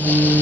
Mm-hmm.